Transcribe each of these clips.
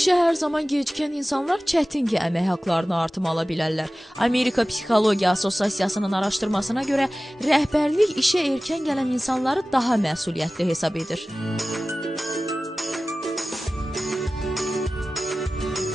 İşə hər zaman gecikən insanlar çətin ki, əmək haqqlarını artım ala bilərlər. Amerika Psixologiya Assosiasiyasının araşdırmasına görə rəhbərlik işə erkən gələn insanları daha məsuliyyətli hesab edir.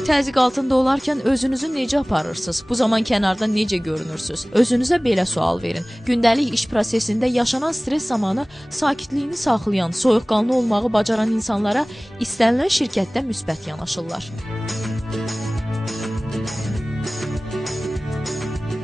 Təzyiq altında olarkən özünüzü necə aparırsınız? Bu zaman kənarda necə görünürsüz? Özünüzə belə sual verin. Gündəlik iş prosesində yaşanan stres zamanı sakitliyini saxlayan, soyuqqanlı olmağı bacaran insanlara istənilən şirkətdə müsbət yanaşırlar.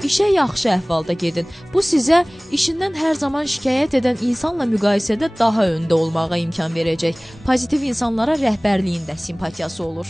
İşə yaxşı əhvalda gedin. Bu sizə işindən hər zaman şikayət edən insanla müqayisədə daha öndə olmağa imkan verəcək. Pozitiv insanlara rəhbərliyin də simpatiyası olur.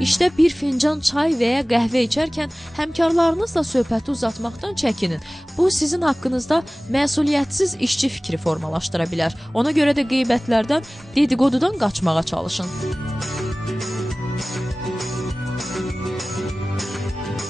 İşdə bir fincan çay və ya qəhvə içərkən həmkarlarınızla söhbəti uzatmaqdan çəkinin. Bu sizin haqqınızda məsuliyyətsiz işçi fikri formalaşdıra bilər. Ona görə də qeybətlərdən, dediqodudan qaçmağa çalışın.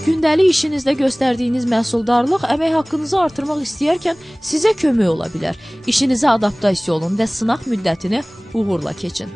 Gündəlik işinizdə göstərdiyiniz məhsuldarlıq əmək haqqınızı artırmaq istəyərkən sizə kömək ola bilər. İşinizə adaptasiya olun və sınaq müddətini uğurla keçin.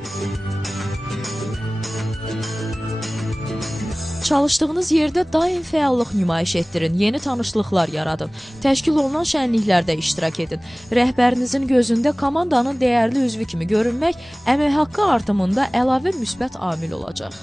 Çalışdığınız yerdə daim fəallıq nümayiş etdirin, yeni tanışlıqlar yaradın, təşkil olunan şənliklərdə iştirak edin. Rəhbərinizin gözündə komandanın dəyərli üzvü kimi görünmək əmək haqqı artımında əlavə müsbət amil olacaq.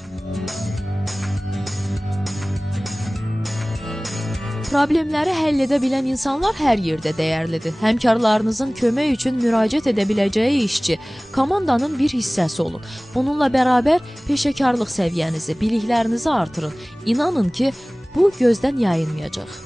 Problemləri həll edə bilən insanlar hər yerdə dəyərlidir. Həmkarlarınızın kömək üçün müraciət edə biləcəyi işçi, komandanın bir hissəsi olun. Bununla bərabər peşəkarlıq səviyyənizi, biliklərinizi artırın. İnanın ki, bu gözdən yayınmayacaq.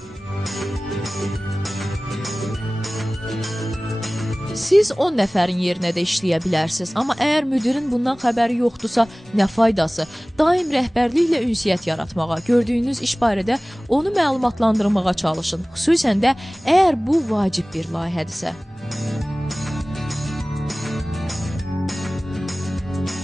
Siz 10 nəfərin yerinə də işləyə bilərsiniz, amma əgər müdirin bundan xəbəri yoxdursa, nə faydası? Daim rəhbərliklə ünsiyyət yaratmağa, gördüyünüz iş barədə onu məlumatlandırmağa çalışın. Xüsusən də əgər bu vacib bir layihədirsə.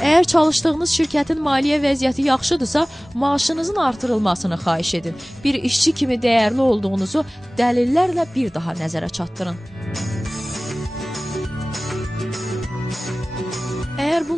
Əgər çalışdığınız şirkətin maliyyə vəziyyəti yaxşıdırsa, maaşınızın artırılmasını xahiş edin. Bir işçi kimi dəyərli olduğunuzu dəlillərlə bir daha nəzərə çatdırın.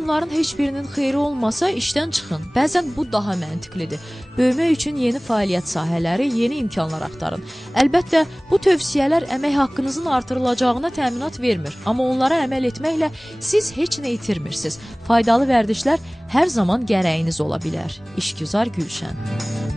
Bunların heç birinin xeyri olmasa, işdən çıxın. Bəzən bu daha məntiqlidir. Böyümək üçün yeni fəaliyyət sahələri, yeni imkanlar axtarın. Əlbəttə, bu tövsiyələr əmək haqqınızın artırılacağına təminat vermir, amma onlara əməl etməklə siz heç nə itirmirsiniz. Faydalı vərdişlər hər zaman gərəyiniz ola bilər. İşgüzar Gülşən.